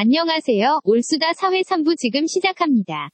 안녕하세요. 올수다 사회 3부 지금 시작합니다.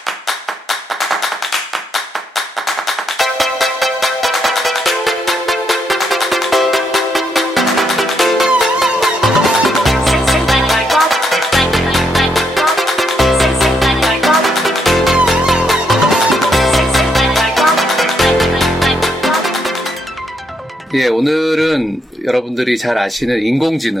예, 오늘은 여러분들이 잘 아시는 인공지능,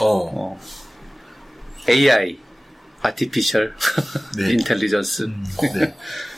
어. 어, AI, artificial 네. intelligence 네.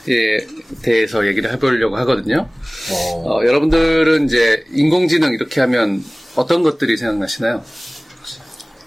에 대해서 얘기를 해보려고 하거든요. 어. 어, 여러분들은 이제 인공지능 이렇게 하면 어떤 것들이 생각나시나요?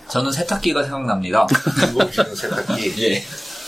저는 세탁기가 생각납니다. 인공지능 세탁기. 예.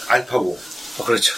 알파고. 어, 그렇죠.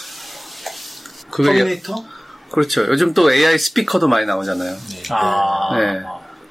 그게 터미네이터? 그렇죠. 요즘 또 AI 스피커도 많이 나오잖아요. 아. 네.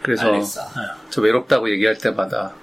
그래서 알렉사. 저 외롭다고 얘기할 때마다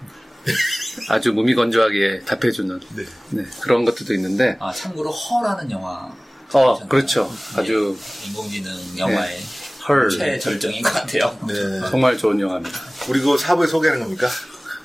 아주 무미건조하게 답해주는 네. 네, 그런 것들도 있는데, 아, 참고로 허라는 영화. 어? 그렇죠. 예. 아주 인공지능 영화의 헐 최절정인 것 같아요. 네. 정말 좋은 영화입니다. 우리 그 사부에 소개하는 겁니까?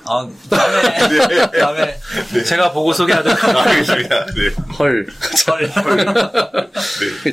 아, 다음에, 다음에, 제가 보고 소개하도록 아, 알겠습니다. 네. 헐. 헐.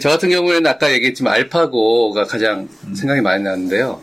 저 같은 경우에는 아까 얘기했지만 알파고가 가장 생각이 많이 나는데요.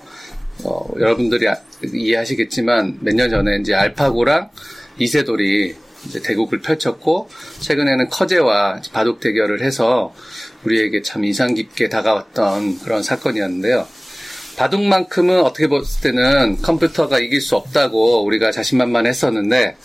어, 여러분들이 아- 이해하시겠지만 몇 년 전에 이제 알파고랑 이세돌이 이제 대국을 펼쳤고 최근에는 커제와 바둑 대결을 해서 우리에게 참 인상 깊게 다가왔던 그런 사건이었는데요. 바둑만큼은 어떻게 봤을 때는 컴퓨터가 이길 수 없다고 우리가 자신만만했었는데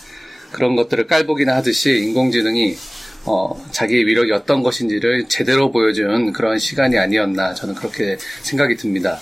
그런 것들을 깔보기나 하듯이 인공지능이 어, 자기의 위력이 어떤 것인지를 제대로 보여준 그런 시간이 아니었나 저는 그렇게 생각이 듭니다.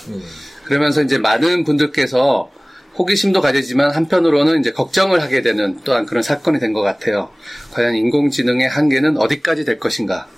그러면서 이제 많은 분들께서 호기심도 가지지만 한편으로는 이제 걱정을 하게 되는 또한 그런 사건이 된 것 같아요. 과연 인공지능의 한계는 어디까지 될 것인가?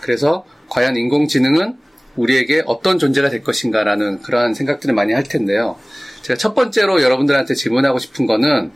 그래서 과연 인공지능은 우리에게 어떤 존재가 될 것인가라는 그러한 생각들을 많이 할 텐데요. 제가 첫 번째로 여러분들한테 질문하고 싶은 거는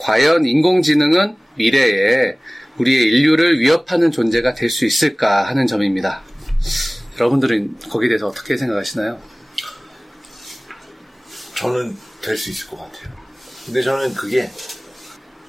과연 인공지능은 미래에 우리의 인류를 위협하는 존재가 될 수 있을까 하는 점입니다. 여러분들은 거기에 대해서 어떻게 생각하시나요? 저는 될 수 있을 것 같아요. 근데 저는 그게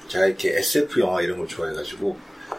제가 이렇게 SF 영화 이런 걸 좋아해가지고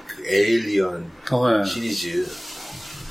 그 에일리언 어, 예. 시리즈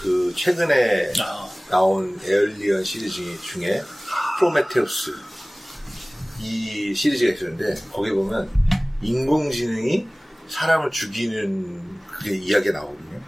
그 최근에 아. 나온 에일리언 시리즈 중에 프로메테우스 이 시리즈가 있었는데 거기 보면 인공지능이 사람을 죽이는 그게 이야기가 나오거든요.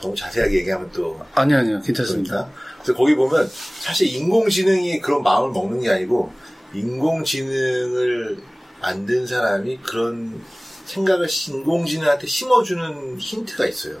너무 자세하게 얘기하면 또 아니, 아니요. 괜찮습니다. 그러니까. 그래서 거기 보면 사실 인공지능이 그런 마음을 먹는 게 아니고 인공지능을 만든 사람이 그런 생각을 인공지능한테 심어주는 힌트가 있어요.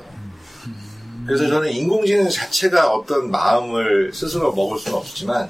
그래서 저는 인공지능 자체가 어떤 마음을 스스로 먹을 수는 없지만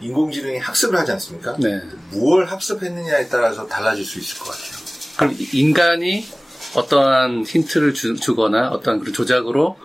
인공지능이 학습을 하지 않습니까? 네. 무엇을 학습했느냐에 따라서 달라질 수 있을 것 같아요. 그럼 인간이 어떠한 힌트를 주, 거나 어떠한 그런 조작으로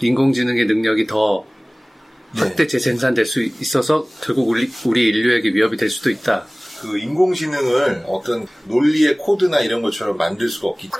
인공지능의 능력이 더 네. 확대 재생산될 수 있어서 결국 우리, 우리 인류에게 위협이 될 수도 있다. 그 인공지능을 어떤 논리의 코드나 이런 것처럼 만들 수가 없기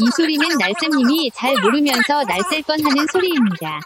이 소리는 날쌤님이 잘 모르면서 날쌘 뻔 하는 소리입니다.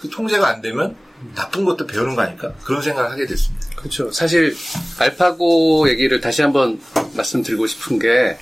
그 통제가 안 되면 나쁜 것도 배우는 거 아닐까? 그런 생각을 하게 됐습니다. 그렇죠. 사실 알파고 얘기를 다시 한번 말씀드리고 싶은 게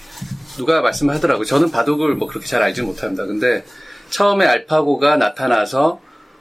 누가 말씀하더라고요. 저는 바둑을 뭐 그렇게 잘 알지 못합니다. 근데 처음에 알파고가 나타나서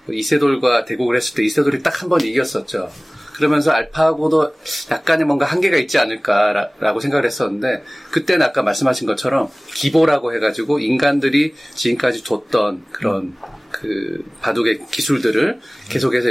이세돌과 대국을 했을 때 이세돌이 딱 한 번 이겼었죠. 그러면서 알파고도 약간의 뭔가 한계가 있지 않을까라고 생각을 했었는데 그때는 아까 말씀하신 것처럼 기보라고 해가지고 인간들이 지금까지 뒀던 그런 그 바둑의 기술들을 계속해서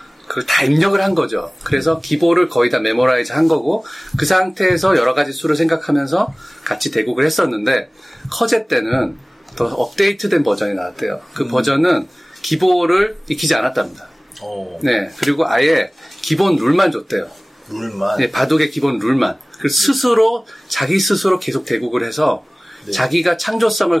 그걸 다 입력을 한 거죠. 그래서 기보를 거의 다 memorize 한 거고 그 상태에서 여러 가지 수를 생각하면서 같이 대국을 했었는데 커제 때는 더 업데이트된 버전이 나왔대요. 그 버전은 기보를 익히지 않았답니다. 어, 네. 그리고 아예 기본 룰만 줬대요. 룰만. 네, 바둑의 기본 룰만. 그 스스로 자기 스스로 계속 대국을 해서 네. 자기가 창조성을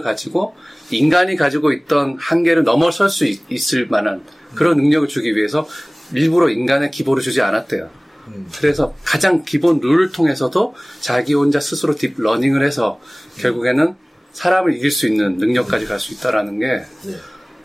가지고 인간이 가지고 있던 한계를 넘어설 수 있, 을 만한 그런 능력을 주기 위해서 일부러 인간의 기보를 주지 않았대요. 음. 그래서 가장 기본 룰을 통해서도 자기 혼자 스스로 deep learning을 해서 결국에는 사람을 이길 수 있는 능력까지 갈 수 있다라는 게 네.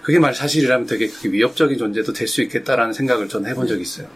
그게 말 사실이라면 되게 그게 위협적인 존재도 될 수 있겠다라는 생각을 저는 해본 적이 있어요.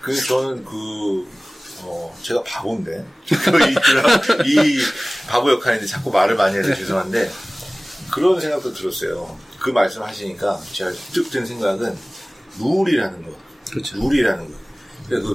그래서 저는 그, 어, 제가 바보인데. 이, 이 바보 역할인데 자꾸 말을 많이 해서 죄송한데, 그런 생각도 들었어요. 그 말씀 하시니까 제가 쭉든 생각은, 룰이라는 거. 그렇죠. 룰이라는 거. 그러니까 그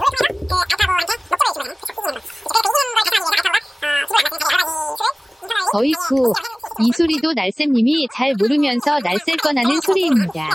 거의 구. 이 소리도 날쌤님이 잘 모르면서 날쌘 뻔하는 소리입니다.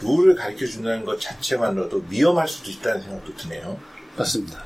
룰을 가르쳐 준다는 것 자체만으로도 위험할 수도 있다는 생각도 드네요. 맞습니다.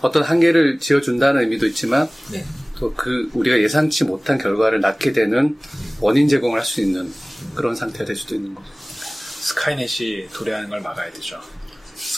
어떤 한계를 지어준다는 의미도 있지만 네. 또그 우리가 예상치 못한 결과를 낳게 되는 원인 제공을 할 수 있는 그런 상태가 될 수도 있는 거죠. 스카이넷이 도래하는 걸 막아야 되죠.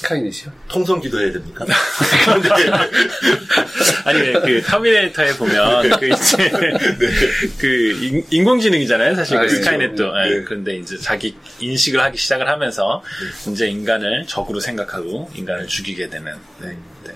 스카이넷이요? 통성 기도해야 됩니까? 아니 그 터미네이터에 보면 그 이제 그 인, 공지능이잖아요 사실 아, 그. 스카이넷도 예, 네. 그런데 이제 자기 인식을 하기 시작을 하면서 이제 인간을 적으로 생각하고 인간을 죽이게 되는 네, 네.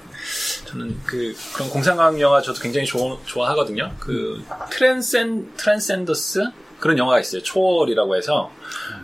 저는 그 그런 공상과학 영화 저도 굉장히 좋아, 좋아하거든요 그 Transcen Transcendence 그런 영화가 있어요 초월이라고 해서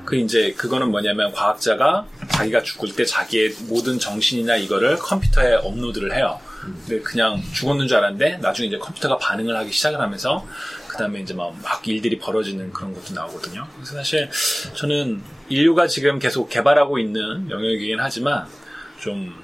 그 이제 그거는 뭐냐면 과학자가 자기가 죽을 때 자기의 모든 정신이나 이거를 컴퓨터에 업로드를 해요. 근데 그냥 죽었는 줄 알았는데 나중에 이제 컴퓨터가 반응을 하기 시작을 하면서 그 다음에 이제 막, 막 일들이 벌어지는 그런 것도 나오거든요. 그래서 사실 저는 인류가 지금 계속 개발하고 있는 영역이긴 하지만 좀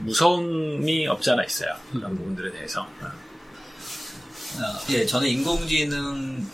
무서움이 없지 않아 있어요. 그런 부분들에 대해서. 어, 예, 저는 인공지능,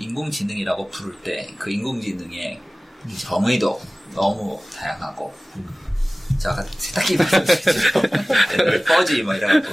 인공지능이라고 부를 때 그 인공지능의 정의도 너무 다양하고, 저 아까 세탁기 말씀드렸죠. 네, 퍼지 뭐 이런 거.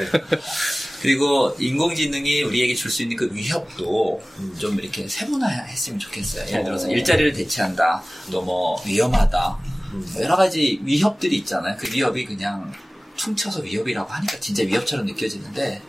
그리고 인공지능이 우리에게 줄 수 있는 그 위협도 좀 이렇게 세분화했으면 좋겠어요. 예를 들어서 일자리를 대체한다, 또 뭐 위험하다, 뭐 여러 가지 위협들이 있잖아요. 그 위협이 그냥 퉁쳐서 위협이라고 하니까 진짜 위협처럼 느껴지는데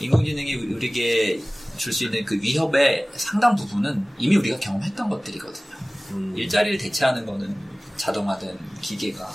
인공지능이 우리에게 줄 수 있는 그 위협의 상당 부분은 이미 우리가 경험했던 것들이거든요. 일자리를 대체하는 거는 자동화된 기계가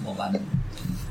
뭐 많은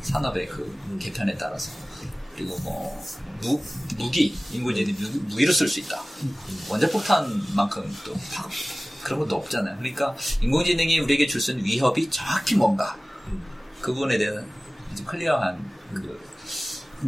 산업의 그 개편에 따라서. 그리고 뭐 무, 무기 인공지능이 무, 무기를 쓸수 있다. 원자폭탄만큼 또 팍, 그런 것도 없잖아요. 그러니까 인공지능이 우리에게 줄 수 있는 위협이 정확히 뭔가. 그 부분에 대한 이제 클리어한 그,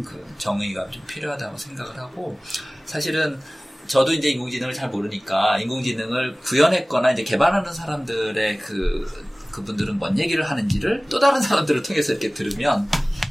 그 정의가 좀 필요하다고 생각을 하고 사실은 저도 이제 인공지능을 잘 모르니까 인공지능을 구현했거나 이제 개발하는 사람들의 그 그분들은 뭔 얘기를 하는지를 또 다른 사람들을 통해서 이렇게 들으면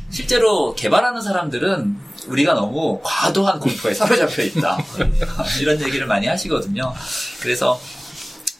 실제로 개발하는 사람들은 우리가 너무 과도한 공포에 사로잡혀 있다 이런 얘기를 많이 하시거든요. 그래서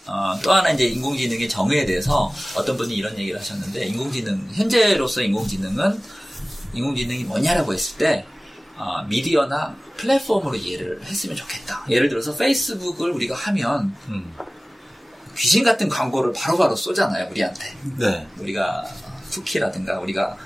어, 또 하나 이제 인공지능의 정의에 대해서 어떤 분이 이런 얘기를 하셨는데 인공지능 현재로서 인공지능은 인공지능이 뭐냐라고 했을 때 어, 미디어나 플랫폼으로 이해를 했으면 좋겠다. 예를 들어서 페이스북을 우리가 하면 귀신 같은 광고를 바로바로 쏘잖아요 우리한테. 네. 우리가 쿠키라든가 우리가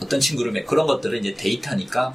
어떤 친구를 맺 그런 것들은 이제 데이터니까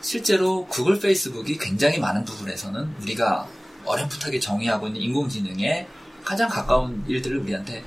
실제로 구글 페이스북이 굉장히 많은 부분에서는 우리가 어렴풋하게 정의하고 있는 인공지능에 가장 가까운 일들을 우리한테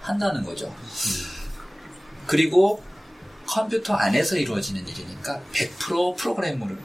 한다는 거죠. 그리고 컴퓨터 안에서 이루어지는 일이니까 100% 프로그램으로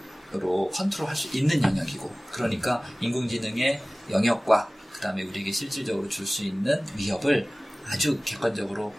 컨트롤할 수 있는 영역이고 그러니까 인공지능의 영역과 그 다음에 우리에게 실질적으로 줄 수 있는 위협을 아주 객관적으로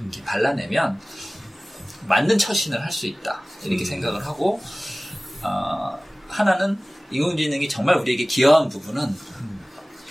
이렇게 발라내면 맞는 처신을 할 수 있다. 이렇게 생각을 하고 어, 하나는 인공지능이 정말 우리에게 기여한 부분은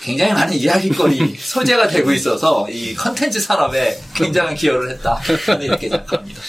굉장히 많은 이야기거리 소재가 되고 있어서 이 컨텐츠 산업에 굉장한 기여를 했다 저는 이렇게 생각합니다.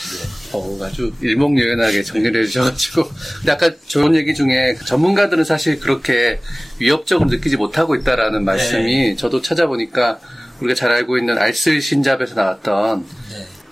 어, 아주 일목요연하게 정리를 해주셔가지고. 근데 아까 좋은 얘기 중에 전문가들은 사실 그렇게 위협적으로 느끼지 못하고 있다라는 말씀이 저도 찾아보니까 우리가 잘 알고 있는 알쓸 신잡에서 나왔던 네.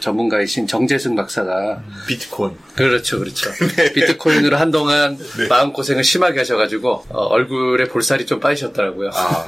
전문가이신 정재승 박사가 비트코인. 그렇죠, 그렇죠. 비트코인으로 한동안 마음고생을 심하게 하셔가지고, 어, 얼굴에 볼살이 좀 빠지셨더라고요. 아.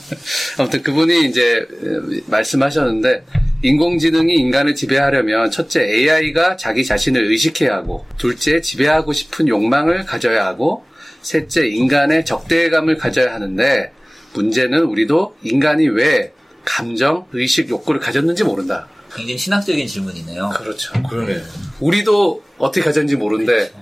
아무튼 그분이 이제 어, 말씀하셨는데, 인공지능이 인간을 지배하려면 첫째 AI가 자기 자신을 의식해야 하고, 둘째 지배하고 싶은 욕망을 가져야 하고, 셋째 인간의 적대감을 가져야 하는데, 문제는 우리도 인간이 왜 감정, 의식, 욕구를 가졌는지 모른다. 굉장히 신학적인 질문이네요. 그렇죠. 그러네. 우리도 어떻게 가졌는지 모르는데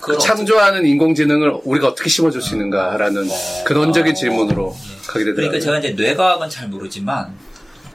그 그걸 창조하는 인공지능을 우리가 어떻게 심어줄 수 있는가라는 근원적인 질문으로 가게 되더라고요. 그러니까 제가 이제 뇌과학은 잘 모르지만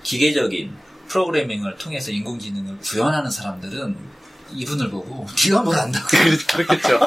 기계적인 프로그래밍을 통해서 인공지능을 구현하는 사람들은 이분을 보고 네가 뭘 안다고 그렇겠죠.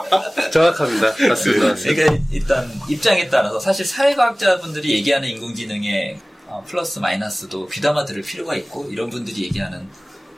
정확합니다. 맞습니다. 맞습니다. 그러니까 일단 입장에 따라서 사실 사회과학자분들이 얘기하는 인공지능의 어, 플러스 마이너스도 귀담아 들을 필요가 있고 이런 분들이 얘기하는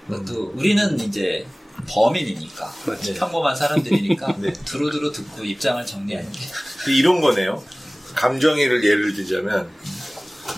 것도 우리는 이제 범인이니까 맞죠. 평범한 사람들이니까 네. 두루두루 듣고 입장을 정리하는 게 이런 거네요. 감정이를 예를 들자면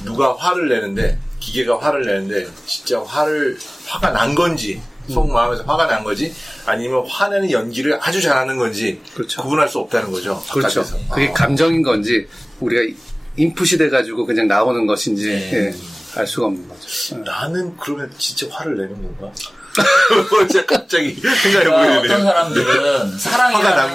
누가 화를 내는데 기계가 화를 내는데 진짜 화를 화가 난 건지 속 마음에서 화가 난 거지 아니면 화내는 연기를 아주 잘하는 건지 그렇죠. 구분할 수 없다는 거죠. 그렇죠. 바깥에서. 그게 아. 감정인 건지 우리가 인풋이 돼가지고 그냥 나오는 것인지 네. 예, 알 수가 없는 거죠. 예. 나는 그러면 진짜 화를 내는 건가? 진짜 갑자기 생각해 그러니까 보게 어떤. 사람들은 화가 난 사랑이라는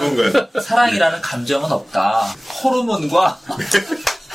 건가요? 사랑이라는 감정은 없다. 호르몬과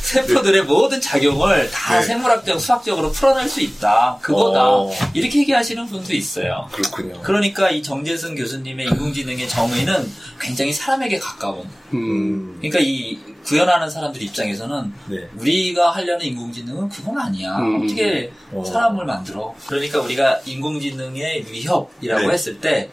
세포들의 모든 작용을 다 네. 생물학적, 수학적으로 풀어낼 수 있다. 그거다. 어. 이렇게 얘기하시는 분도 있어요. 그렇군요. 그러니까 이 정재승 교수님의 인공지능의 정의는 굉장히 사람에게 가까운. 음, 음, 그러니까 이 구현하는 사람들 입장에서는 네. 우리가 하려는 인공지능은 그건 아니야. 음. 어떻게 어. 사람을 만들어? 그러니까 우리가 인공지능의 위협이라고 네. 했을 때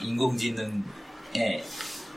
인공지능의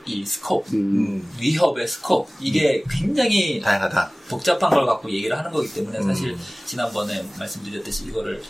이 scope, 음. 음, 위협의 scope 이게 굉장히 다양하다. 복잡한 걸 갖고 얘기를 하는 거기 때문에 사실 음. 지난번에 말씀드렸듯이 이거를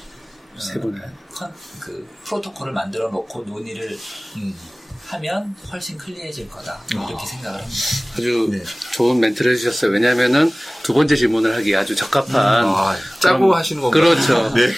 어, 세 분에. 컨- 그 프로토콜을 만들어 놓고 논의를 음. 하면 훨씬 클리어해질 거다 이렇게 생각을 합니다. 아주 네. 좋은 멘트를 해주셨어요. 왜냐하면은 두 번째 질문을 하기 아주 적합한 아, 짜고 그런- 하시는 건가요? 그렇죠. 네.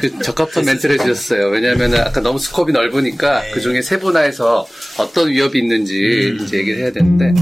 그 적합한 멘트를 해주셨어요. 왜냐하면 아까 너무 스콥이 넓으니까 네. 그 중에 세분화해서 어떤 위협이 있는지 음. 이제 얘기를 해야 되는데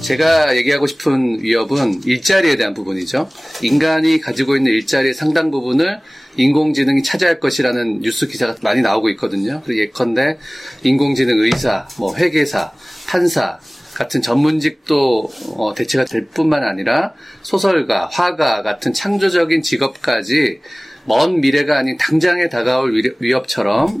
제가 얘기하고 싶은 위협은 일자리에 대한 부분이죠. 인간이 가지고 있는 일자리의 상당 부분을 인공지능이 차지할 것이라는 뉴스 기사가 많이 나오고 있거든요. 예컨대 인공지능 의사, 뭐 회계사, 판사 같은 전문직도 어, 대체가 될 뿐만 아니라 소설가, 화가 같은 창조적인 직업까지 먼 미래가 아닌 당장에 다가올 위- 위협처럼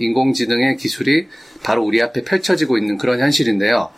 인공지능의 기술이 바로 우리 앞에 펼쳐지고 있는 그런 현실인데요.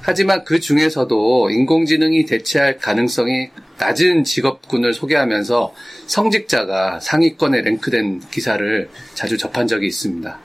하지만 그 중에서도 인공지능이 대체할 가능성이 낮은 직업군을 소개하면서 성직자가 상위권에 랭크된 기사를 자주 접한 적이 있습니다.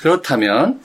그렇다면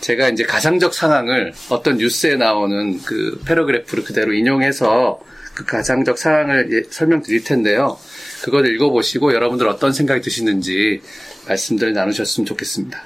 제가 이제 가상적 상황을 어떤 뉴스에 나오는 그 paragraph를 그대로 인용해서 그 가상적 상황을 예- 설명드릴 텐데요. 그걸 읽어보시고 여러분들 어떤 생각이 드시는지 말씀들을 나누셨으면 좋겠습니다.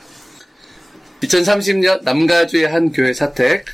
2030년 남가주의 한 교회 사택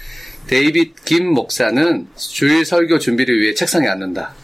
데이빗 김 목사는 주일 설교 준비를 위해 책상에 앉는다.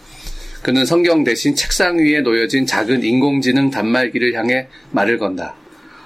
그는 성경 대신 책상 위에 놓여진 작은 인공지능 단말기를 향해 말을 건다.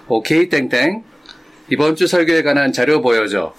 오케이 땡땡 이번 주 설교에 관한 자료 보여줘.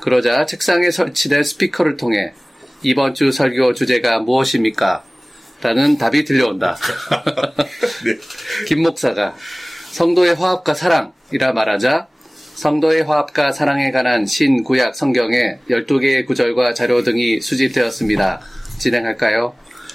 그러자 책상에 설치된 스피커를 통해 이번 주 설교 주제가 무엇입니까? 라는 답이 들려온다. 김 목사가 성도의 화합과 사랑이라 말하자 성도의 화합과 사랑에 관한 신구약 성경의 12개의 구절과 자료 등이 수집되었습니다. 진행할까요?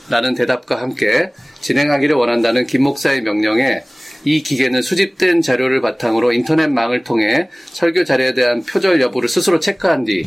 라는 대답과 함께 진행하기를 원한다는 김 목사의 명령에 이 기계는 수집된 자료를 바탕으로 인터넷망을 통해 설교 자료에 대한 표절 여부를 스스로 체크한 뒤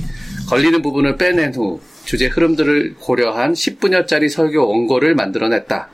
걸리는 부분을 빼낸 후 주제 흐름들을 고려한 10분여짜리 설교 원고를 만들어냈다.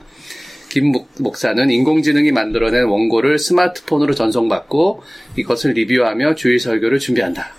김 목- 목사는 인공지능이 만들어낸 원고를 스마트폰으로 전송받고 이것을 리뷰하며 주일 설교를 준비한다.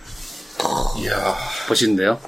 이야, 보시는데요.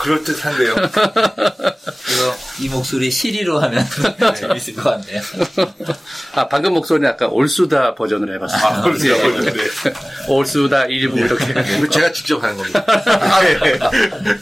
그럴듯한데요. 이거 이 목소리 시리로 하면 재밌을 것 같네요. 아, 방금 목소리는 아까 올수다 버전으로 해봤어요. 아, 그렇죠. 예. 네. 올수다 일부 이렇게. 이거 제가 직접 하는 겁니다.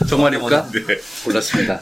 정말입니까? 네. 몰랐습니다.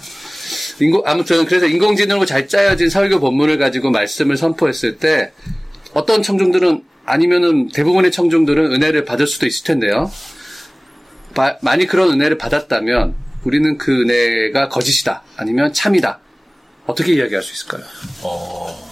인공, 아무튼 그래서 인공지능으로 잘 짜여진 설교 본문을 가지고 말씀을 선포했을 때 어떤 청중들은 아니면은 대부분의 청중들은 은혜를 받을 수도 있을 텐데요. 바- 많이 그런 은혜를 받았다면 우리는 그 은혜가 거짓이다 아니면 참이다 어떻게 이야기할 수 있을까요? 어.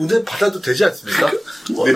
은혜 받아도 되지 않습니까?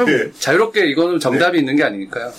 네. 자유롭게 이거는 정답이 있는 게 아니니까요.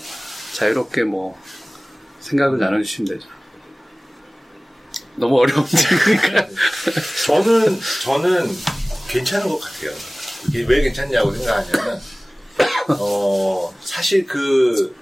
자유롭게 뭐 생각을 나눠주시면 되죠. 너무 어려운 질문이니까. 저는, 저는 괜찮은 것 같아요. 이게 왜 괜찮냐고 생각하냐면, 어, 사실 그,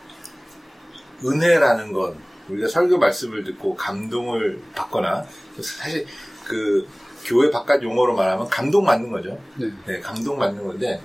은혜라는 건 우리가 설교 말씀을 듣고 감동을 받거나 사실 그 교회 바깥 용어로 말하면 감동 받는 거죠. 네. 네, 감동 받는 건데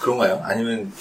그런가요? 아니면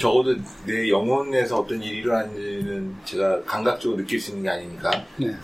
적어도 내 영혼에서 어떤 일이 일어나는지는 제가 감각적으로 느낄 수 있는 게 아니니까 네.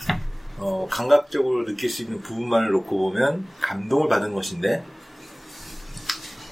어, 감각적으로 느낄 수 있는 부분만을 놓고 보면 감동을 받은 것인데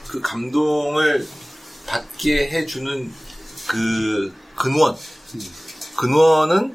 그 감동을 받게 해주는 그 근원 근원은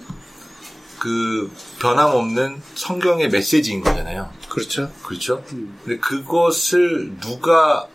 그 변함없는 성경의 메시지인 거잖아요. 그렇죠. 그렇죠? 음. 근데 그것을 누가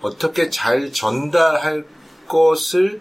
어떻게 잘 전달할 것을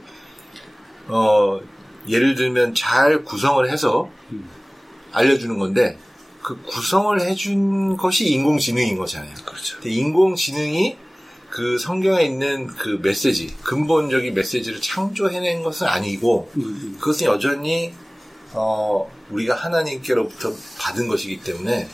어 예를 들면 잘 구성을 해서 알려주는 건데 그 구성을 해준 것이 인공지능인 거잖아요. 그렇죠. 인공지능이 그 성경에 있는 그 메시지, 근본적인 메시지를 창조해낸 것은 아니고 음, 음. 그것은 여전히 어, 우리가 하나님께로부터 받은 것이기 때문에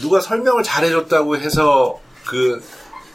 누가 설명을 잘해줬다고 해서 그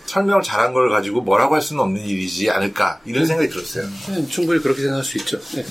설명을 잘한 걸 가지고 뭐라고 할 수는 없는 일이지 않을까 이런 생각이 들었어요. 네, 충분히 그렇게 생각할 수 있죠. 네.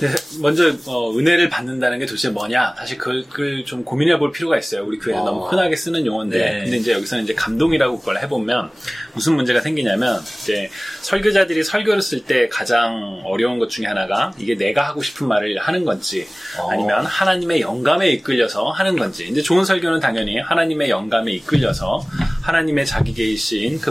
네, 먼저 어, 은혜를 받는다는 게 도대체 뭐냐? 사실 그걸 좀 고민해 볼 필요가 있어요. 우리 교회에서 어. 너무 흔하게 쓰는 용어인데, 네. 근데 이제 여기서는 이제 감동이라고 그걸 해보면 무슨 문제가 생기냐면 이제 설교자들이 설교를 쓸 때 가장 어려운 것 중에 하나가 이게 내가 하고 싶은 말을 하는 건지 어. 아니면 하나님의 영감에 이끌려서 하는 건지. 이제 좋은 설교는 당연히 하나님의 영감에 이끌려서 하나님의 자기 계신 그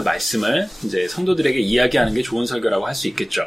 말씀을 이제 성도들에게 이야기하는 게 좋은 설교라고 할 수 있겠죠.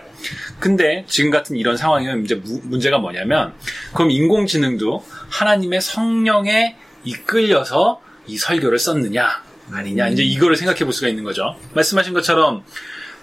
근데 지금 같은 이런 상황이면 이제 무- 문제가 뭐냐면 그럼 인공지능도 하나님의 성령에 이끌려서 이 설교를 썼느냐 아니냐 이제 이거를 생각해 볼 수가 있는 거죠. 말씀하신 것처럼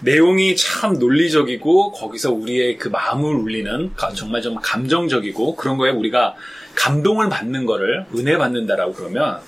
내용이 참 논리적이고 거기서 우리의 그 마음을 울리는 가- 정말 좀 감정적이고 그런 거에 우리가 감동을 받는 거를 은혜 받는다라고 그러면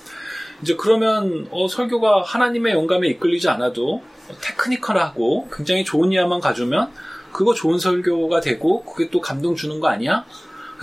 이제 그러면 어, 설교가 하나님의 영감에 이끌리지 않아도 테크니컬하고 굉장히 좋은 이야만 가지면 그거 좋은 설교가 되고 그게 또 감동 주는 거 아니야?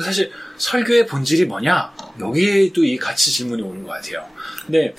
사실 설교의 본질이 뭐냐? 여기에도 이 가치 질문이 오는 것 같아요. 근데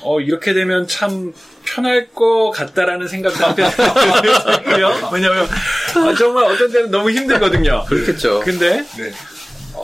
어, 이렇게 되면 참 편할 것 같다라는 생각도 한편 들고요. 왜냐면 아, 정말 어떤 때는 너무 힘들거든요. 그렇겠죠. 근데 네.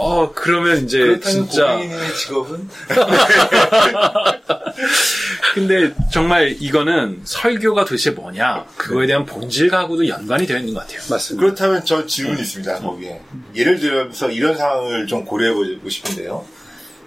어 그러면 이제 그렇다면 진짜 고객님의 직업은 근데 정말 이거는 설교가 도대체 뭐냐 그거에 대한 본질하고도 연관이 되어 있는 것 같아요. 맞습니다. 그렇다면 저 질문이 있습니다 거기에 예를 들어서 이런 상황을 좀 고려해 보고 싶은데요.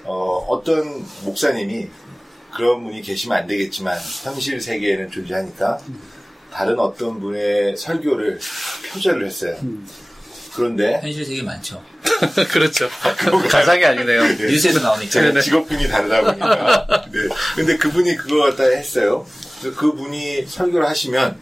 어, 어떤 목사님이 그런 분이 계시면 안 되겠지만 현실 세계에는 존재하니까 다른 어떤 분의 설교를 표절을 했어요. 그런데 현실 되게 많죠. 그렇죠. 가상이 아니네요. 뉴스에서 나오니까. 제가 직업군이 다르다 보니까. 네. 근데 그분이 그거 갖다 했어요. 그래서 그분이 설교를 하시면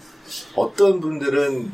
어떤 분들은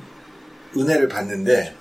은혜를 받는데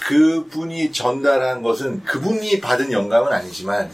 그분이 전달한 것은 그분이 받은 영감은 아니지만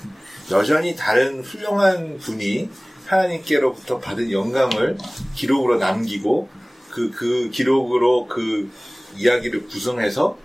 여전히 다른 훌륭한 분이 하나님께로부터 받은 영감을 기록으로 남기고 그, 그 기록으로 그 이야기를 구성해서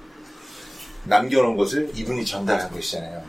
남겨놓은 것을 이분이 전달한 것이잖아요.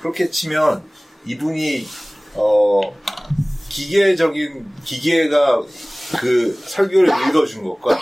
그렇게 치면 이분이 어 기계적인 기계가 그 설교를 읽어준 것과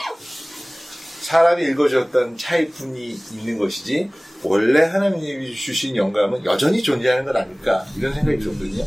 사람이 읽어줬던 차이뿐이 있는 것이지 원래 하나님이 주신 영감은 여전히 존재하는 건 아닐까 이런 생각이 들었거든요.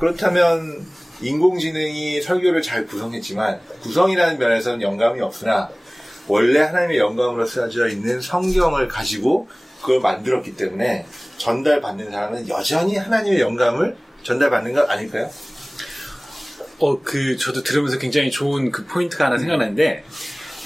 그렇다면 인공지능이 설교를 잘 구성했지만 구성이라는 면에서는 영감이 없으나 원래 하나님의 영감으로 쓰여져 있는 성경을 가지고 그걸 만들었기 때문에 전달받는 사람은 여전히 하나님의 영감을 전달받는 것 아닐까요? 어, 그, 저도 들으면서 굉장히 좋은 그 포인트가 하나 생각나는데,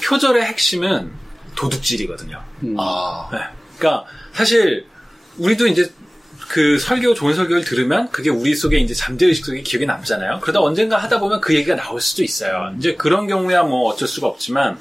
표절의 핵심은 도둑질이거든요. 음. 아, 네. 그러니까, 사실, 우리도 이제 그 설교, 좋은 설교를 들으면 그게 우리 속에 이제 잠재의식 속에 기억에 남잖아요. 그러다 언젠가 하다 보면 그 얘기가 나올 수도 있어요. 이제 그런 경우야 뭐 어쩔 수가 없지만,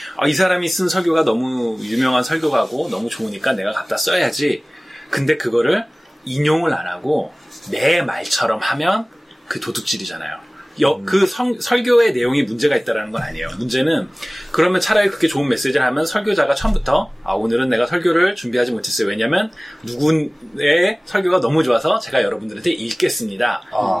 아, 이 사람이 쓴 설교가 너무 유명한 설교가고 너무 좋으니까 내가 갖다 써야지. 근데 그거를 인용을 안 하고 내 말처럼 하면 그 도둑질이잖아요. 여- 그 성- 설교의 내용이 문제가 있다는 건 아니에요. 문제는 그러면 차라리 그렇게 좋은 메시지를 하면 설교자가 처음부터 아 오늘은 내가 설교를 준비하지 못했어요. 왜냐하면 누구의 설교가 너무 좋아서 제가 여러분들한테 읽겠습니다. 아.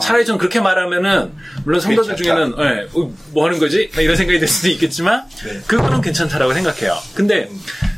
차라리 좀 그렇게 말하면은 물론 성도들. 중에는 예, 어, 뭐 하는 거지? 막 이런 생각이 들 수도 있겠지만 네. 그거는 괜찮다라고 생각해요. 근데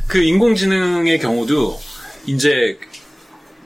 그 인공지능의 경우도 이제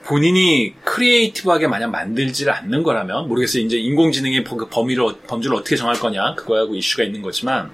본인이 크리에이티브하게 만약 만들지를 않는 거라면 모르겠어요. 이제 인공지능의 범- 그 범위를 어- 범주를 어떻게 정할 거냐 그거하고 이슈가 있는 거지만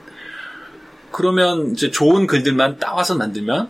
그러면 이제 좋은 글들만 따와서 만들면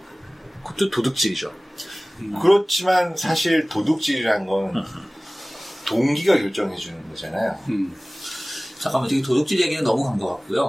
그것도 도둑질이죠. 그렇지만 사실 도둑질이란 건 동기가 결정해 주는 거잖아요. 음. 잠깐만, 저기 도둑질 얘기는 너무 간 것 같고요.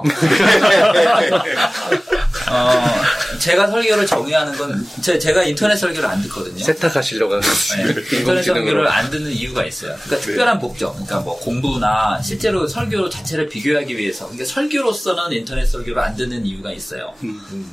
어, 제가 설교를 정의하는 건, 제, 제가 인터넷 설교를 안 듣거든요. 세탁하시려고 하는 네, 인터넷. 설교를 안 듣는 이유가 있어요. 그러니까 특별한 목적, 그러니까 뭐 공부나 실제로 설교 자체를 비교하기 위해서, 그러니까 설교로서는 인터넷 설교를 안 듣는 이유가 있어요. 음.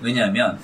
왜냐하면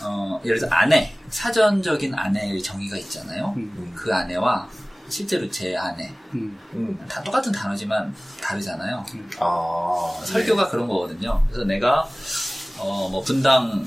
어, 예를 들어서 아내, 사전적인 아내의 정의가 있잖아요. 음. 그 아내와 실제로 제 아내, 음. 음. 다 똑같은 단어지만 다르잖아요. 아, 설교가 그런 거거든요. 그래서 내가 어, 뭐 분당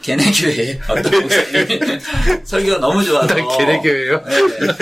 개내교회 어떤 목사님이 설교가 너무 좋아서 분당 개내교회요? 네.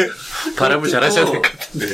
발음을 듣고 잘하셔야 될 것 같은데.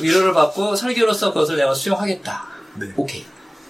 위로를 받고 설교로서 그것을 내가 수용하겠다. 네. 오케이.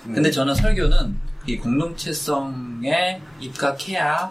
근데 저는 설교는 이 공동체성에 입각해야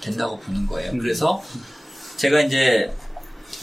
된다고 보는 거예요. 그래서 제가 이제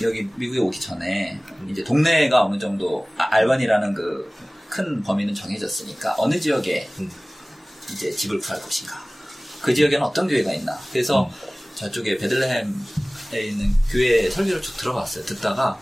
여기 미국에 오기 전에 이제 동네가 어느 정도 아, 알반이라는 그 큰 범위는 정해졌으니까 어느 지역에 음. 이제 집을 구할 것인가. 그 지역에는 어떤 교회가 있나. 그래서 저쪽에 베들레헴에 있는 교회 설교를 쭉 들어봤어요. 듣다가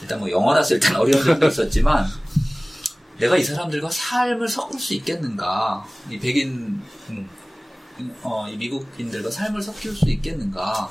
일단 뭐 영어라서 일단 어려운 점도 있었지만 내가 이 사람들과 삶을 섞을 수 있겠는가? 이 백인 음. 어, 이 미국인들과 삶을 섞일 수 있겠는가?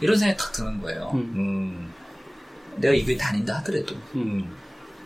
이런 생각이 탁 드는 거예요. 음. 음. 내가 이 교회 다닌다 하더라도 음.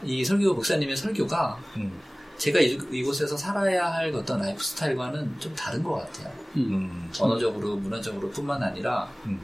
이 설교 목사님의 설교가 음. 제가 이, 이곳에서 살아야 할 어떤 라이프 스타일과는 좀 다른 것 같아요. 음. 언어적으로, 문화적으로 뿐만 아니라 음.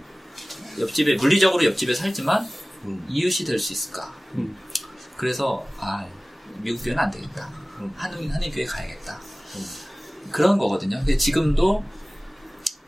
옆집에 물리적으로 옆집에 살지만 음. 이웃이 될 수 있을까? 음. 그래서 아 미국 교회는 안 되겠다. 음. 한인 한인 교회 가야겠다. 그런 거거든요. 근데 지금도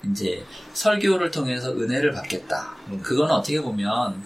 이제 설교를 통해서 은혜를 받겠다. 음. 그거는 어떻게 보면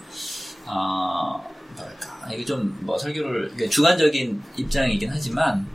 아 뭐랄까 이게 좀 뭐 설교를 주관적인 입장이긴 하지만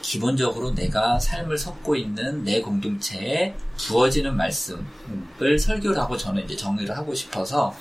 기본적으로 내가 삶을 섞고 있는 내 공동체에 부어지는 말씀을 설교라고 저는 이제 정의를 하고 싶어서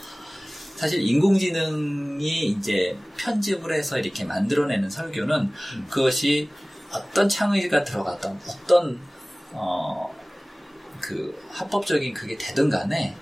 사실 인공지능이 이제 편집을 해서 이렇게 만들어내는 설교는 그것이 어떤 창의가 들어갔던 어떤 어 그 합법적인 그게 되든 간에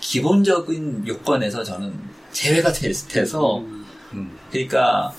기본적인 요건에서 저는 제외가 될- 돼서 음. 그러니까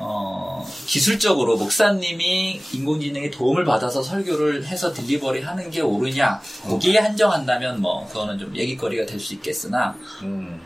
어, 기술적으로 목사님이 인공지능의 도움을 받아서 설교를 해서 딜리버리 하는 게 옳으냐 거기에 한정한다면 뭐 그거는 좀 얘기거리가 될 수 있겠으나 음.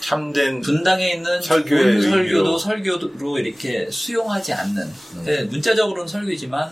참된 분당에 있는 설교의. 설교도 설교로 이렇게 수용하지 않는 네, 문자적으로는 설교지만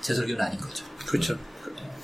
제 설교는 아닌 거죠. 그렇죠.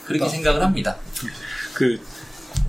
그렇게 생각을 합니다. 그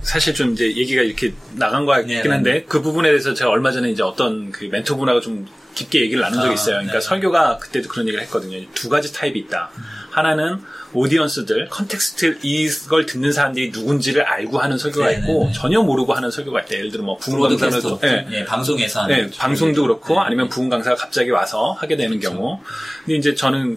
사실 좀 이제 얘기가 이렇게 나간 거 같긴 네, 한데 그 부분에 대해서 제가 얼마 전에 이제 어떤 그 멘토분하고 좀 깊게 얘기를 나눈 적이 아, 있어요. 그러니까 네. 설교가 그때도 그런 얘기를 했거든요. 두 가지 타입이 있다. 하나는 audience들, context 이걸 듣는 사람들이 누군지를 알고 하는 설교가 네, 있고 네, 네. 전혀 모르고 하는 설교가 있다. 예를 들어 뭐 부흥 강사는 broadcast 예, 예, 방송에서 하는 네, 방송도 그렇고 네. 아니면 부흥 강사가 갑자기 와서 하게 되는 경우. 근데 이제 저는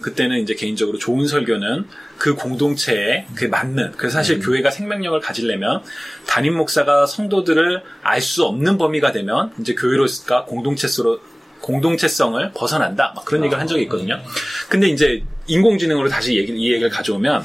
그때는 이제 개인적으로 좋은 설교는 그 공동체에 그 맞는. 그래서 사실 교회가 생명력을 가지려면 담임 목사가 성도들을 알 수 없는 범위가 되면 이제 교회로가 공동체로 공동체성을 벗어난다. 막 그런 얘기를 한 적이 있거든요. 근데 이제 인공지능으로 다시 얘기, 이 얘기를 가져오면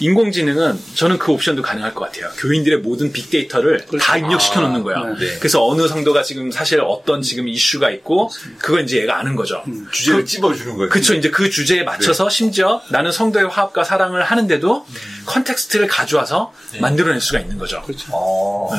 인공지능은 저는 그 옵션도 가능할 것 같아요. 교인들의 모든 빅데이터를 다 입력시켜 놓는 거야. 아, 네. 그래서 어느 성도가 지금 사실 어떤 지금 이슈가 있고 그걸 이제 얘가 아는 거죠. 주제를 찝어주는 거예요. 그쵸 이제 그 주제에 맞춰서 심지어 나는 성도의 화합과 사랑을 하는데도 context를 가져와서 만들어낼 수가 있는 거죠. 어.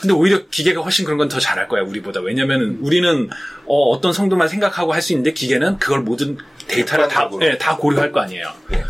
근데 오히려 기계가 훨씬 그런 건 더 잘할 거야 우리보다. 왜냐면 우리는 어, 떤 성도만 생각하고 할 수 있는데 기계는 그걸 모든 데이터를 다. 예, 다 고려할 거 아니에요. 네.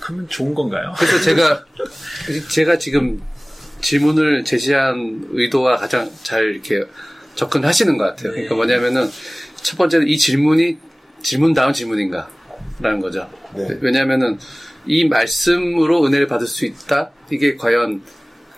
그러면 좋은 건가요? 그래서 제가 제가 지금 질문을 제시한 의도와 가장 잘 이렇게 접근하시는 것 같아요. 그러니까 뭐냐면은 첫 번째는 이 질문이 질문 다운 질문인가라는 거죠. 네. 왜냐하면은 이 말씀으로 은혜를 받을 수 있다. 이게 과연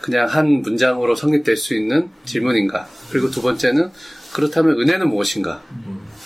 그냥 한 문장으로 성립될 수 있는 질문인가? 그리고 두 번째는 그렇다면 은혜는 무엇인가?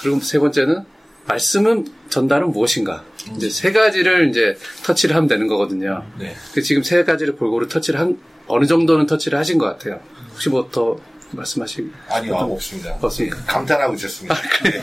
그리고 세 번째는 말씀은 전달은 무엇인가? 이제 세 가지를 이제 터치를 하면 되는 거거든요. 네. 그 지금 세 가지를 골고루 터치를 한 어느 정도는 터치를 하신 것 같아요. 혹시 뭐 더 말씀하실 아니요, 없습니다. 없습니까? 감탄하고 있었습니다. 네.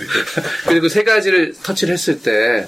그리고 세 가지를 터치를 했을 때,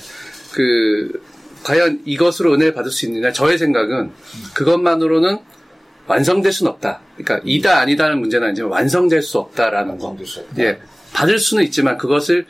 그, 과연 이것으로 은혜를 받을 수 있느냐? 저의 생각은 그것만으로는 완성될 수는 없다. 그러니까 이다 아니다는 문제는 아니지만 완성될 수 없다라는 거. 완성될 수 없다. 예. 받을 수는 있지만 그것을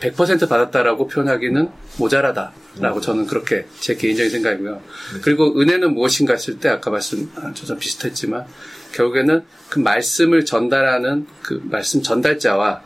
100% 받았다라고 표현하기는 모자라다라고 저는 그렇게 제 개인적인 생각이고요. 그리고 은혜는 무엇인가 했을 때 아까 말씀 아, 저좀 비슷했지만 결국에는 그 말씀을 전달하는 그 말씀 전달자와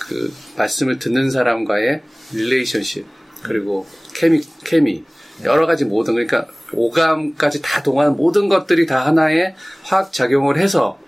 그 말씀을 듣는 사람과의 릴레이션십 그리고 케미 케미 여러 가지 모든 그러니까 오감까지 다 동한 모든 것들이 다 하나의 화학 작용을 해서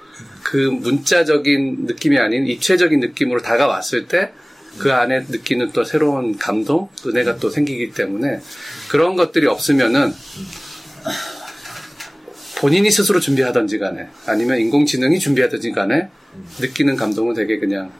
그 문자적인 느낌이 아닌 입체적인 느낌으로 다가왔을 때 그 안에 느끼는 또 새로운 감동, 은혜가 또 생기기 때문에 그런 것들이 없으면은 본인이 스스로 준비하든지 간에 아니면 인공지능이 준비하든지 간에 느끼는 감동은 되게 그냥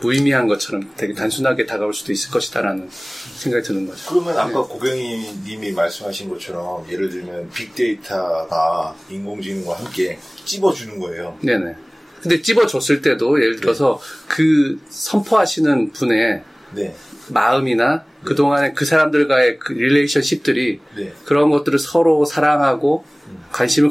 무의미한 것처럼 되게 단순하게 다가올 수도 있을 것이다라는 생각이 드는 거죠. 그러면 아까 고경희님이 말씀하신 것처럼 예를 들면 빅데이터가 인공지능과 함께 찝어주는 거예요. 네네. 근데 찝어줬을 때도 예를 들어서 그 선포하시는 분의 네. 마음이나 그동안에 그 사람들과의 그 릴레이션십들이 네. 그런 것들을 서로 사랑하고 관심을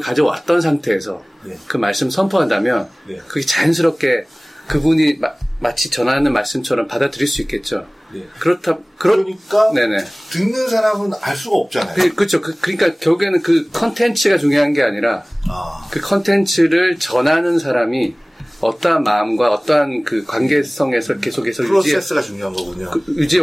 가져왔던 상태에서 네. 그 말씀 선포한다면 네. 그게 자연스럽게 그분이 마, 치 전하는 말씀처럼 받아들일 수 있겠죠. 네. 그렇다, 그렇, 그러니까 네네. 듣는 사람은 알 수가 없잖아요. 그, 그렇죠. 그, 러니까 결국에는 그 컨텐츠가 중요한 게 아니라 아, 그 컨텐츠를 전하는 사람이 어떠한 마음과 어떠한 그 관계성에서 계속해서 유지, 프로세스가 중요한 거군요. 그 유지해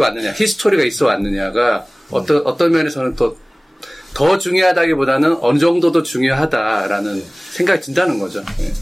왔느냐, history가 있어 왔느냐가 어떤, 어떤 면에서는 또더 중요하다기보다는 어느 정도도 중요하다라는 생각이 든다는 거죠. 예.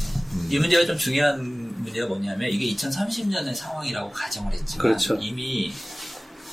이 문제가 좀 중요한 문제가 뭐냐면 이게 2030년의 상황이라고 가정을 했지만 그렇죠. 이미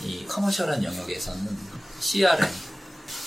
이 커머셜한 영역에서는 CRM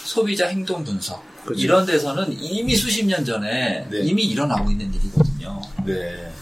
소비자 행동 분석 그렇죠. 이런 데서는 이미 수십 년 전에 네. 이미 일어나고 있는 일이거든요. 네.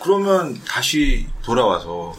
그러면 다시 돌아와서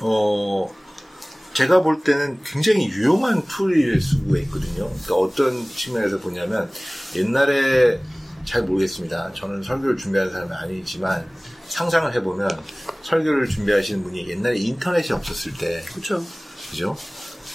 어 제가 볼 때는 굉장히 유용한 툴일 수가 있거든요. 그러니까 어떤 측면에서 보냐면 옛날에 잘 모르겠습니다. 저는 설교를 준비하는 사람이 아니지만 상상을 해보면 설교를 준비하시는 분이 옛날에 인터넷이 없었을 때 그렇죠. 그죠?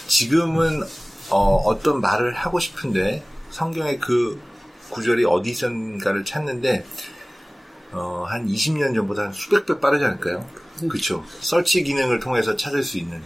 지금은 어, 떤 말을 하고 싶은데 성경의 그 구절이 어디 있었는가를 찾는데 어, 한 20년 전보다 한 수백 배 빠르지 않을까요? 그렇죠. 설치 기능을 통해서 찾을 수 있는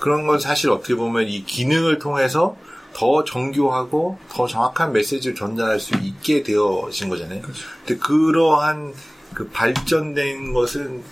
그런 건 사실 어떻게 보면 이 기능을 통해서 더 정교하고 더 정확한 메시지를 전달할 수 있게 되어진 거잖아요. 근데 그러한 그 발전된 것은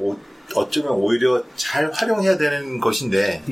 오- 어쩌면 오히려 잘 활용해야 되는 것인데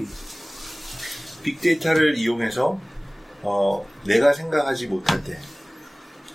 빅데이터를 이용해서 어, 내가 생각하지 못할 때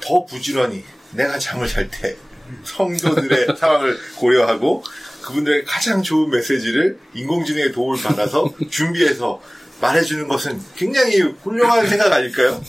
더 부지런히 내가 잠을 잘 때 성도들의 상황을 고려하고 그분들의 가장 좋은 메시지를 인공지능의 도움을 받아서 준비해서 말해주는 것은 굉장히 훌륭한 생각 아닐까요?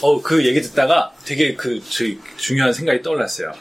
어, 그 얘기 듣다가 되게 그, 저, 중요한 생각이 떠올랐어요.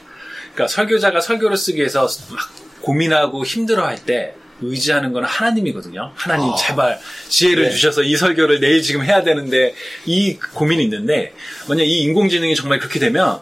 그러니까 설교자가 설교를 쓰기 위해서 막 고민하고 힘들어 할 때 의지하는 건 하나님이거든요. 하나님 아. 제발 지혜를 네. 주셔서 이 설교를 내일 지금 해야 되는데 이 고민이 있는데 만약 이 인공지능이 정말 그렇게 되면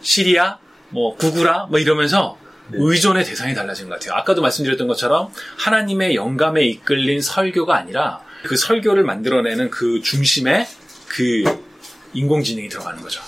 시리아, 뭐 구구라 뭐 이러면서 의존의 대상이 달라지는 것 같아요. 아까도 말씀드렸던 것처럼 하나님의 영감에 이끌린 설교가 아니라 그 설교를 만들어내는 그 중심에 그 인공지능이 들어가는 거죠.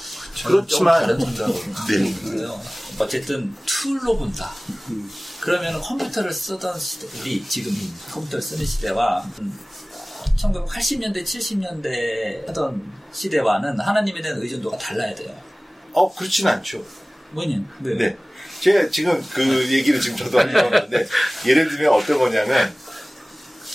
그렇지만- 다른 생각을 네. 하는데요. 어쨌든 tool로 본다. 그러면 컴퓨터를 쓰던 시대, 우리 지금 컴퓨터를 쓰는 시대와 1980년대, 70년대 하던 시대와는 하나님에 대한 의존도가 달라야 돼요. 어, 그렇진 않죠. 뭐냐? 네. 네. 제가 지금 그 얘기를 지금 저도 하려고 하는데, 예를 들면 어떤 거냐면,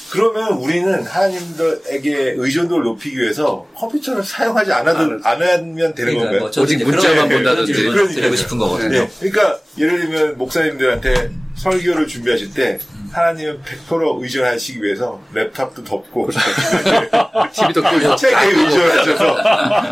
그러면 우리는 하나님들에게 의존도를 높이기 위해서 컴퓨터를 사용하지 않아도, 안 하면 되는 그러니까 건가요? 뭐 오직 문자만 본다든지. 드리고 싶은 거거든요. 네. 그러니까 예를 들면 목사님들한테 설교를 준비하실 때 하나님은 100% 의존하시기 위해서 랩탑도 덮고 TV도 끄고 책에 의존하셔서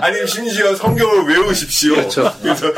아니면 심지어 성경을 외우십시오. 그렇죠. 그래서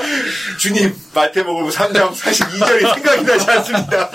주님 마태복음 3장 42절이 생각이 나지 않습니다.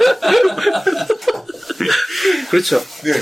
그렇죠. 네.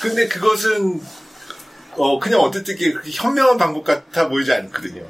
근데 그것은 어 그냥 그렇게 현명한 방법 같아 보이지 않거든요.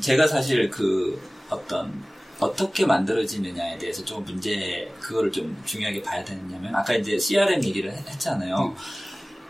제가 사실 그 어떤 어떻게 만들어지느냐에 대해서 좀 문제 그거를 좀 중요하게 봐야 되느냐면 아까 이제 CRM 얘기를 했- 했잖아요.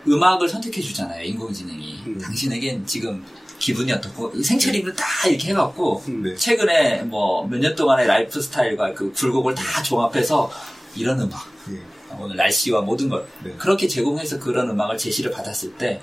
음. 악을 선택해 주잖아요. 인공지능이 당신에겐 지금 기분이 어떻고 이 생체링을 다 이렇게 해갖고 네. 최근에 뭐 몇 년 동안의 라이프 스타일과 그 굴곡을 다 종합해서 이런 음악 예. 오늘 날씨와 모든 걸 네. 그렇게 제공해서 그런 음악을 제시를 받았을 때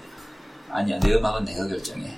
아니야 내 음악은 내가 결정해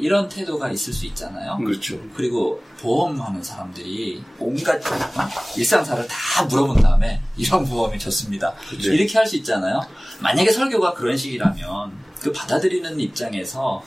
이런 태도가 있을 수 있잖아요. 그렇죠. 그리고 보험하는 사람들이 온갖 어? 일상사를 다 물어본 다음에 이런 보험이 좋습니다. 그렇죠. 이렇게 할 수 있잖아요. 만약에 설교가 그런 식이라면 그 받아들이는 입장에서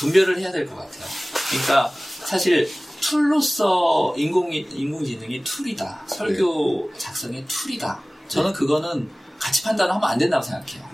분별을 해야 될 것 같아요. 그러니까 사실 tool로서 인공 인공지능이 tool이다. 설교 네. 작성의 tool이다. 저는 그거는 가치 판단을 하면 안 된다고 생각해요.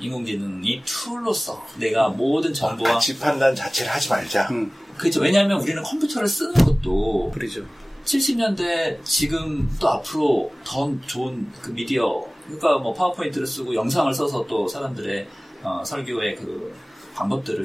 음. 인공지능이 tool로서 내가 모든 정보와 가치 판단 자체를 하지 말자. 음, 그렇죠. 왜냐하면 우리는 컴퓨터를 쓰는 것도 그러죠. 70년대 지금 또 앞으로 더 좋은 그 미디어 그러니까 뭐 파워포인트를 쓰고 영상을 써서 또 사람들의 어, 설교의 그 방법들을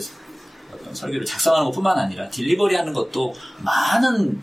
어떤 설교를 작성하는 것뿐만 아니라 딜리버리하는 것도 많은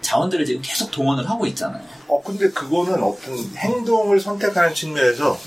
자원들을 지금 계속 동원을 하고 있잖아요. 어, 근데 그거는 어떤 행동을 선택하는 측면에서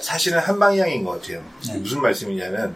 사실은 한 방향인 것 같아요. 네. 무슨 말씀이냐면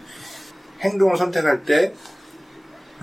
행동을 선택할 때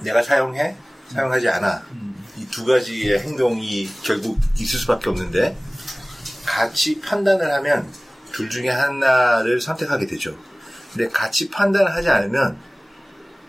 내가 사용해, 사용하지 않아. 음. 이두 가지의 행동이 결국 있을 수밖에 없는데 가치 판단을 하면 둘 중에 하나를 선택하게 되죠. 근데 가치 판단을 하지 않으면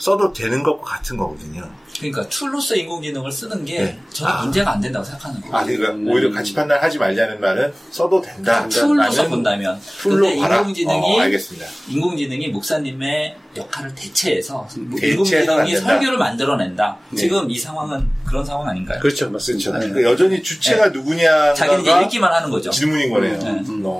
써도 되는 것과 같은 거거든요. 그러니까 tool로서 인공지능을 쓰는 게 네. 저는 아. 문제가 안 된다고 생각하는 거예요. 아, 그러니까 오히려 가치 판단하지 말자는 말은 써도 된다. tool로서 라는 본다면 tool로. 인공지능이 어, 알겠습니다. 인공지능이 목사님의 역할을 대체해서 인공지능이. 설교를 만들어낸다. 네. 지금 이 상황은 그런 상황 아닌가요? 그렇죠. 맞습니다. 그렇죠. 네. 그러니까 여전히 주체가 누구냐가 자기는 이제 읽기만 하는 거죠. 질문인 거네요. 네. 음, 어.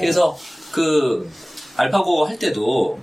그래서 그 알파고 할 때도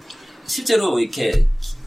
실제로 이렇게 이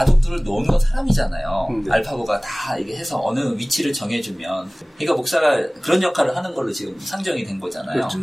바둑들을 놓은 건 사람이잖아요. 음, 네. 알파고가 다 이게 해서 어느 위치를 정해주면 그러니까 목사가 그런 역할을 하는 걸로 지금 상정이 된 거잖아요. 그렇죠.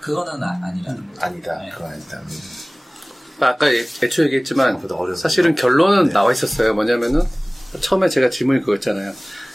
그거는 아, 아니라는 거죠. 아니다. 네. 그건 아니다. 음. 아까 애- 애초에 얘기했지만 사실은 거. 결론은 네. 나와 있었어요. 뭐냐면은 처음에 제가 질문이 그거였잖아요.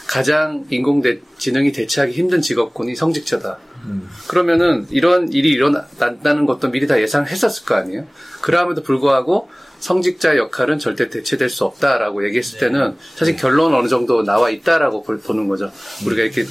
가장 인공지능이 대체하기 힘든 직업군이 성직자다. 음. 그러면은 이런 일이 일어난다는 것도 미리 다 예상했었을 거 아니에요? 그럼에도 불구하고 성직자 역할은 절대 대체될 수 없다라고 얘기했을 네. 때는 사실 결론은 어느 정도 나와 있다라고 볼- 보는 거죠. 우리가 이렇게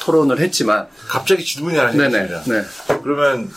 토론을 했지만. 갑자기 질문이 하나. 생겼습니다. 네. 그러면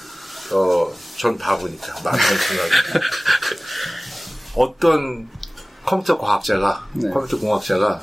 어, 전 바보니까 막상 생각. 어떤 컴퓨터 과학자가 네. 컴퓨터 공학자가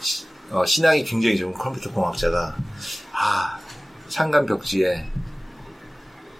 시- 어, 신앙이 굉장히 좋은 컴퓨터 공학자가 아 산간 벽지에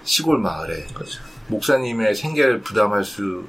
시골 마을에 그렇죠. 목사님의 생계를 부담할 수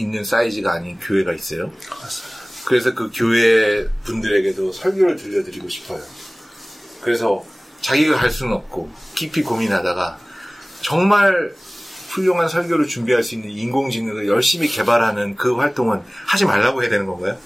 있는 사이즈가 아닌 교회가 있어요. 그래서 그 교회 분들에게도 설교를 들려드리고 싶어요. 그래서 자기가 갈 수는 없고 깊이 고민하다가 정말 훌륭한 설교를 준비할 수 있는 인공지능을 열심히 개발하는 그 활동은 하지 말라고 해야 되는 건가요?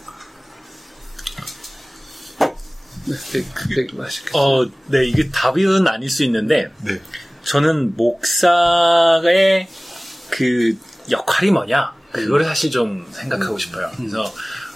네, 그게 맛있겠어요. 어, 네, 이게 답은 아닐 수 있는데, 네. 저는 목사의 그 역할이 뭐냐? 그거를 사실 좀 생각하고 싶어요. 그래서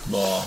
뭐,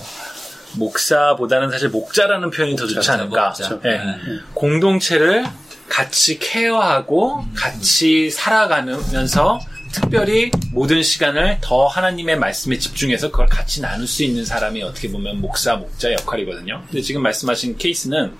목사보다는 사실 목자라는 표현이 더 좋지 않을까. 목자. 네. 네. 공동체를 같이 케어하고 같이 살아가면서 특별히 모든 시간을 더 하나님의 말씀에 집중해서 그걸 같이 나눌 수 있는 사람이 어떻게 보면 목사, 목자 역할이거든요. 근데 지금 말씀하신 케이스는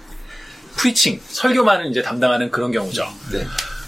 프리칭, 설교만을 이제 담당하는 그런 경우죠. 네.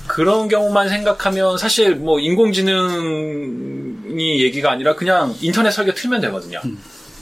그런 경우만 생각하면 사실 뭐 인공지능 이 얘기가 아니라 그냥 인터넷 설교 틀면 되거든요.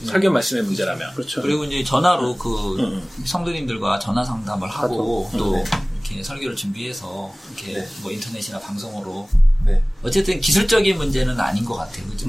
설교 말씀의 문제라면. 그렇죠. 그리고 이제 전화로 그 음, 성도님들과 전화 상담을 하고. 또 네. 이렇게 설교를 준비해서 이렇게 네. 뭐 인터넷이나 방송으로 네. 어쨌든 기술적인 문제는 아닌 것 같아요, 그죠?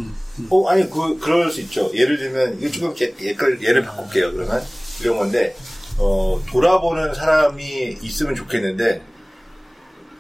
어, 아니, 그, 그럴 수 있죠. 예를 들면, 이거 조금 예, 예를, 예를 바꿀게요, 그러면. 이런 건데, 어, 돌아보는 사람이 있으면 좋겠는데,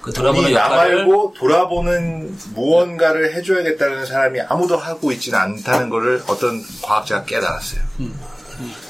그 돌아보는 나 말고 돌아보는 무언가를 해줘야겠다는 사람이 아무도 하고 있지는 않다는 거를 어떤 과학자가 깨달았어요.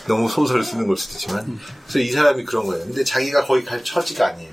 너무 소설을 쓰는 걸 수도 있지만. 그래서 이 사람이 그런 거예요. 근데 자기가 거기 갈 처지가 아니에요.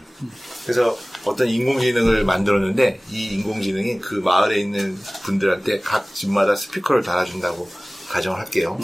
그래서 어떤 인공지능을 만들었는데 이 인공지능이 그 마을에 있는 분들한테 각 집마다 스피커를 달아준다고 가정을 할게요.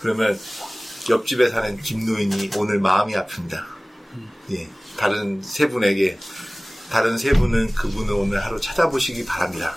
그러면 옆집에 사는 김노인이 오늘 마음이 아픕니다. 예, 다른 세 분에게 다른 세 분은 그분을 오늘 하루 찾아보시기 바랍니다.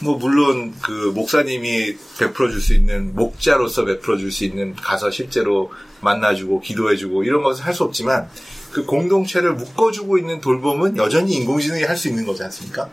뭐 물론 그 목사님이 베풀어 줄 수 있는 목자로서 베풀어 줄 수 있는 가서 실제로 만나주고 기도해주고 이런 것은 할 수 없지만 그 공동체를 묶어주고 있는 돌봄은 여전히 인공지능이 할 수 있는 거지 않습니까?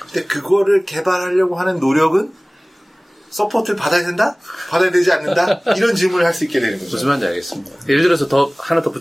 근데 그거를 개발하려고 하는 노력은 support를 받아야 된다? 받아야 되지 않는다? 이런 질문을 할 수 있게 되는 거죠. 무슨 말인지 알겠습니다. 예를 들어서 더 하나 더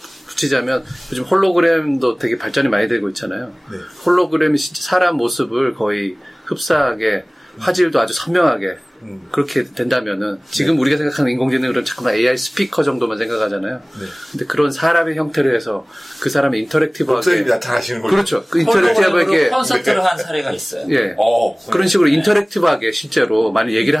붙- 붙이자면 요즘 홀로그램도 되게 발전이 많이 되고 있잖아요. 네. 홀로그램이 진짜 사람 모습을 거의 흡사하게 화질도 아주 선명하게 음. 그렇게 된다면은 지금 우리가 생각하는 인공지능은 잠깐만 AI 스피커 정도만 생각하잖아요. 네. 근데 그런 사람의 형태를 해서 그 사람의 인터랙티브하게 나타나시는 거죠. 그렇죠. 그 인터랙티브하게 콘서트를 한 사례가 있어요. 예 어, 그런 식으로 인터랙티브하게 실제로 많이 얘기를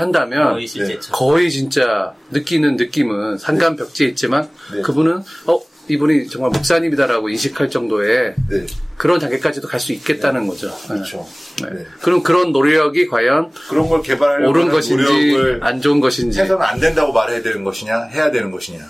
한다면 거의 실제처럼. 거의 진짜 느끼는 느낌은 상관벽지에 있지만 네. 그분은 어 이분이 정말 목사님이다라고 인식할 정도의 네. 그런 단계까지도 갈 수 있겠다는 거죠. 그렇죠. 네. 네. 그럼 그런 노력이 과연 그런 걸 개발하려고 옳은 하는 것인지 안 좋은 것인지 해서는 안 된다고 말해야 되는 것이냐, 해야 되는 것이냐.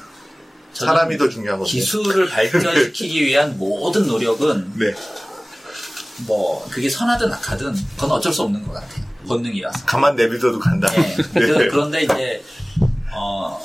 사람이 더 중요한 거죠. 기술을 발전시키기 위한 모든 노력은 네. 뭐 그게 선하든 악하든 그건 어쩔 수 없는 것 같아요. 본능이라서. 가만 내비둬도 간다. 예. 네. 그- 그런데 이제 어,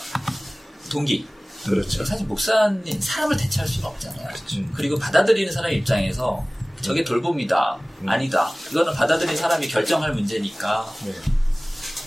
동기. 그렇죠. 사실 목사님 사람을 대체할 수가 없잖아요. 음. 그리고 받아들이는 사람 입장에서 저게 돌봄이다, 음. 아니다. 이거는 받아들인 사람이 결정할 문제니까 네.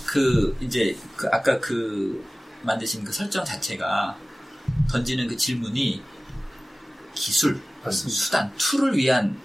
그 이제 그 아까 그 만드신 그 설정 자체가 던지는 그 질문이 기술, 수단, tool을 위한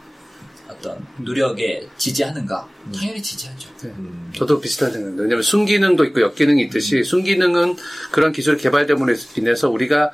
어떤 노력에 지지하는가? 당연히 지지하죠. 음. 저도 비슷한 생각입니다. 왜냐하면 순기능도 있고 역기능이 있듯이 순기능은 그런 기술 개발 때문에 인해서 우리가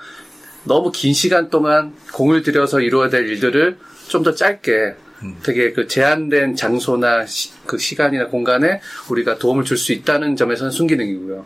너무 긴 시간 동안 공을 들여서 이루어야 될 일들을 좀 더 짧게 되게 그 제한된 장소나 시, 그 시간이나 공간에 우리가 도움을 줄 수 있다는 점에서는 순기능이고요.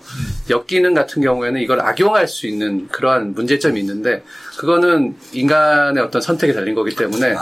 역기능 같은 경우에는 이걸 악용할 수 있는 그러한 문제점이 있는데 그거는 인간의 어떤 선택에 달린 거기 때문에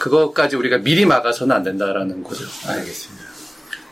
그것까지 우리가 미리 막아서는 안 된다라는 거죠. 알겠습니다.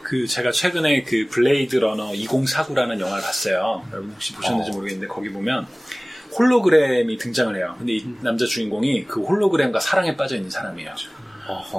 그 제가 최근에 그 블레이드 러너 2049라는 영화를 봤어요. 여러분 혹시 보셨는지 어. 모르겠는데 거기 보면 홀로그램이 등장을 해요. 근데 이 남자 주인공이 그 홀로그램과 사랑에 빠져 있는 사람이에요.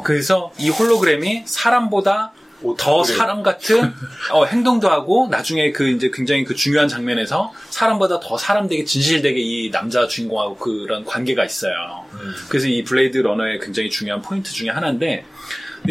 그래서 이 홀로그램이 사람보다 더 홀로그램. 사람 같은 어, 행동도 하고 나중에 그 이제 굉장히 그 중요한 장면에서 사람보다 더 사람 되게 진실되게 이 남자 주인공하고 그런 관계가 있어요. 그래서 이 블레이드 러너의 굉장히 중요한 포인트 중에 하나인데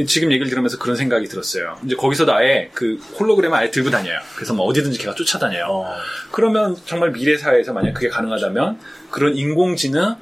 지금 얘기를 들으면서 그런 생각이 들었어요. 이제 거기서도 아예 그 홀로그램을 아예 들고 다녀요. 그래서 뭐 어디든지 걔가 쫓아다녀요. 어. 그러면 정말 미래 사회에서 만약 그게 가능하다면 그런 인공지능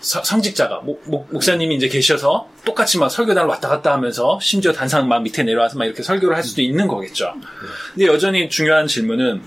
서- 성직자가 목, 목- 목 사님이 이제 계셔서 똑같이 막 설교단을 왔다 갔다 하면서 심지어 단상 막 밑에 내려와서 막 이렇게 설교를 할 수도 있는 거겠죠. 근데 여전히 중요한 질문은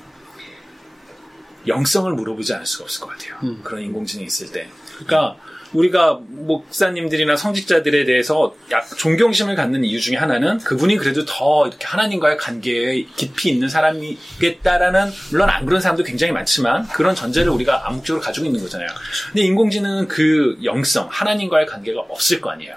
영성을 물어보지 않을 수가 없을 것 같아요. 그런 인공지능이 있을 때. 그러니까 우리가 목사님들이나 성직자들에 대해서 약 존경심을 갖는 이유 중에 하나는 그분이 그래도 더 이렇게 하나님과의 관계에 깊이 있는 사람이겠다라는 물론 안 그런 사람도 굉장히 많지만 그런 전제를 우리가 암묵적으로 가지고 있는 거잖아요. 근데 인공지능은 그 영성, 하나님과의 관계가 없을 거 아니에요.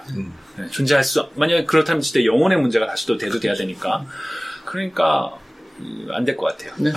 네, 존재할 수 만약에 그렇다면 진짜 영혼의 문제가 다시 또 대두돼야 되니까 그러니까 안 될 것 같아요. 네.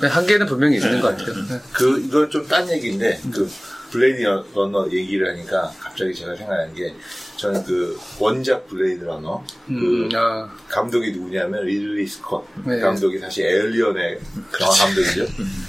네, 한계는 분명히 있는 것 같아요. 네. 그 이건 좀 딴 얘기인데 그 블레이드 러너 얘기를 하니까 갑자기 제가 생각나는 게 저는 그 원작 블레이드 러너 음, 그 아, 감독이 누구냐면 리들리 스콧 네. 감독이 사실 에얼리언의 영화 감독이죠.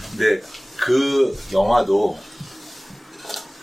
근데 그 영화도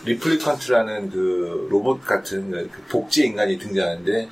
replicant라는 그 로봇 같은 그 복제 인간이 등장하는데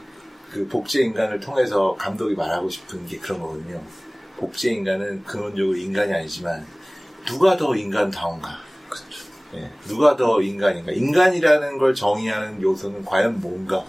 그 복제 인간을 통해서 감독이 말하고 싶은 게 그런 거거든요. 복제 인간은 근원적으로 인간이 아니지만 누가 더 인간다운가? 예, 누가 더 인간인가? 인간이라는 걸 정의하는 요소는 과연 뭔가?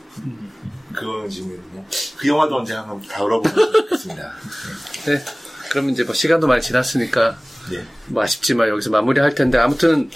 그건 질문이거든요. 그 영화도 언제 한번 다뤄보면 좋겠습니다. 네. 그러면 이제 뭐 시간도 많이 지났으니까 네. 뭐 아쉽지만 여기서 마무리할 텐데 아무튼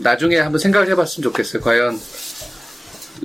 나중에 한번 생각을 해봤으면 좋겠어요. 과연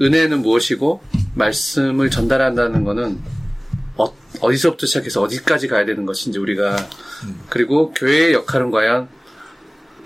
은혜는 무엇이고 말씀을 전달한다는 거는 어, 어디서부터 시작해서 어디까지 가야 되는 것인지 우리가 그리고 교회의 역할은 과연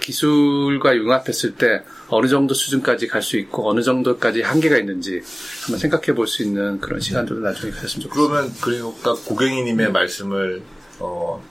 기술과 융합했을 때 어느 정도 수준까지 갈 수 있고 어느 정도까지 한계가 있는지 한번 생각해 볼 수 있는 그런 시간들을 나중에 가졌으면 좋겠습니다. 그러면 그리고 아까 고갱이님의 말씀을 어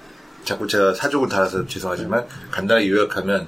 자꾸 제가 사족을 달아서 죄송하지만 간단하게 요약하면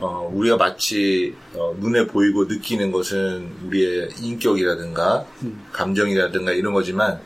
어 우리가 마치 어, 눈에 보이고 느끼는 것은 우리의 인격이라든가 감정이라든가 이런 거지만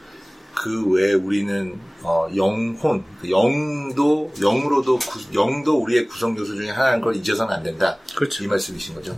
그 외에 우리는 어, 영혼, 그 영도 영으로도 구- 영도 우리의 구성 요소 중에 하나인 걸 잊어서는 안 된다. 그렇죠. 이 말씀이신 거죠.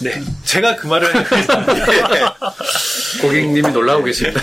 네. 제가 그 말을 고객님이 놀라고 계십니다.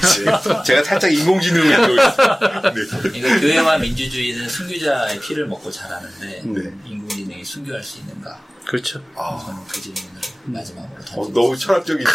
제가 살짝 인공지능을 배우고 있습니다. 네. 이거 교회와 민주주의는 순교자의 피를 먹고 자라는데 네. 인공지능이 순교할 수 있는가? 그렇죠. 저는 그 질문을 마지막으로 어, 던지고 너무 철학적인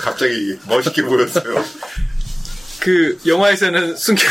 갑자기 멋있게 보였어요. 그 영화에서는 숨겨야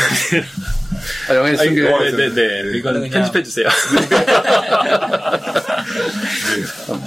아, 영화에 숨겨야 돼요. 네, 네, 네. 이건 편집해 주세요. 네.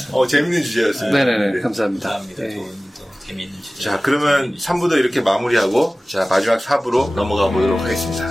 어, 재밌는 주제였습니다. 네네네. 네. 감사합니다. 감사합니다. 네. 좋은, 재밌는 주제. 자, 그러면 3부도 이렇게 마무리하고, 자, 마지막 4부로 넘어가 보도록 하겠습니다.